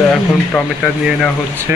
তো এখন টমেটো নিয়ে নেওয়া হচ্ছে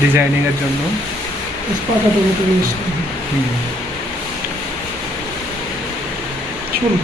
ডিজাইনিং এর জন্য। চলুন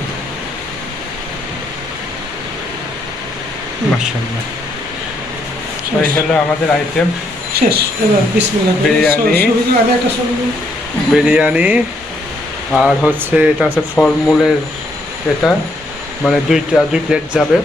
মাশাআল্লাহ। এই হলো আমাদের আইটেম শেষ। এবার বিসমিল্লাহ বিরিয়ানি। আমি একটা বিরিয়ানি। আর হচ্ছে এটা হচ্ছে ফলমূলের এটা। মানে দুইটা দুই প্লেট যাবে।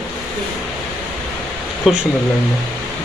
খুব সুন্দর লাগল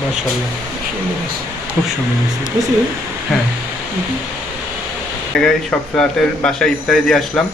মাশাআল্লাহ। সুন্দর আছে। খুব সুন্দর? হ্যাঁ। জায়গায় সপ্তাহের বাসায় ইফতারি দিয়ে আসলাম।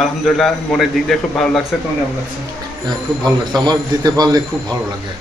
আলহামদুলিল্লাহ মনের দিক দিয়ে খুব ভালো লাগছে। তোমার কেমন লাগছে? হ্যাঁ খুব ভালো লাগছে। আমার দিতে পারলে খুব ভালো লাগে।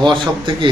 আমার সব থেকে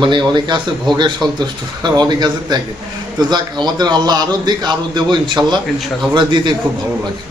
মানে অনেকে আছে ভোগের সন্তুষ্ট আর অনেকে আছে ত্যাগে তো যাক আমাদের আল্লাহ আরও দিক আরও দেবো ইনশাল্লাহ। আমরা দিতে খুব ভালো লাগে।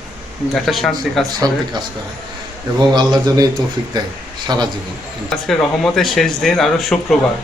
একটা শান্তি কাজ শান্তি কাজ করে। এবং আল্লাহ যেন এই তৌফিক দেয় সারা জীবন। আজকে রহমতের শেষ দিন আরও শুক্রবার।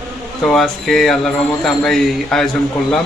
তো আজকে আল্লাহ রহমতে আমরা এই আয়োজন করলাম।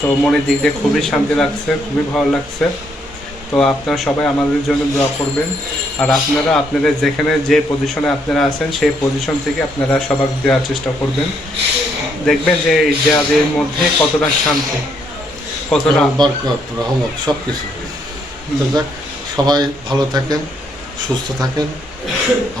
তো মনের দিক দিয়ে খুবই শান্তি লাগছে খুবই ভালো লাগছে। তো আপনারা সবাই আমাদের জন্য দোয়া করবেন। আর আপনারা আপনাদের যেখানে যে পজিশনে আপনারা আছেন সেই পজিশন থেকে আপনারা সবাই দেওয়ার চেষ্টা করবেন। দেখবেন যে এই মধ্যে কতটা শান্তি কতটা বরকত রহমত সব কিছু সবাই ভালো থাকেন। সুস্থ থাকেন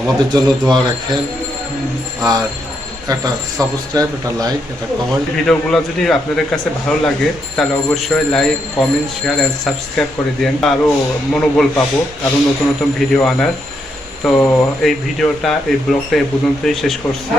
আমাদের জন্য দোয়া রাখেন আর একটা সাবস্ক্রাইব একটা লাইক একটা কমেন্ট ভিডিওগুলো যদি আপনাদের কাছে ভালো লাগে তাহলে অবশ্যই like comment share and subscribe করে দিন আরও মনোবল পাবো আরও নতুন নতুন ভিডিও আনার। তো এই ভিডিওটা এই ব্লগটা এই পর্যন্তই শেষ করছি।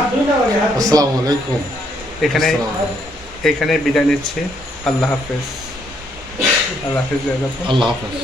আসসালামু আলাইকুম। এখানে এখানে বিদায় নিচ্ছি। আল্লাহ হাফেজ। আল্লাহ হাফেজ আল্লাহ হাফেজ।